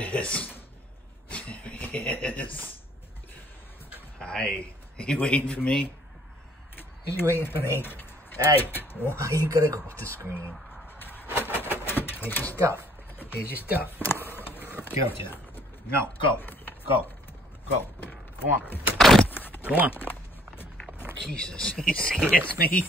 he is. There he is. Hi. Are you waiting for me? Are you waiting for me? Hey, why are you gotta go off the screen? Here's your stuff. Here's your stuff. Get up there. No, go. Go. Go. Go on. Go on. Jesus, he scares me.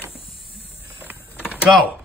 Go.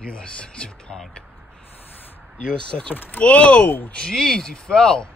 You are such a punk. You are such a. Whoa! Jeez, he fell.